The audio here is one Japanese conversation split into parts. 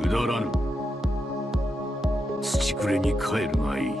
くだらぬ。土くれに帰るがいい。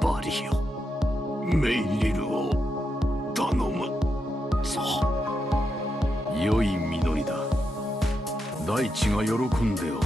バリオメイリルを頼む。ぞ良い実りだ。大地が喜んでおる。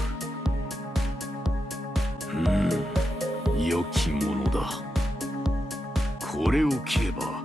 うん良きものだ。これを着れば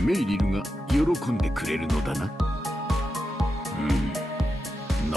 メイリルが喜んでくれるのだな。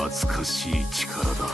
懐かしい力だ。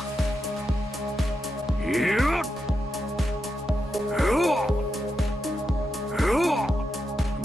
いや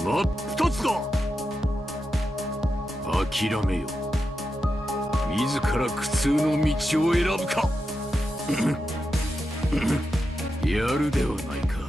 真っ二つだ諦めよ自ら苦痛の道を選ぶかやるではないか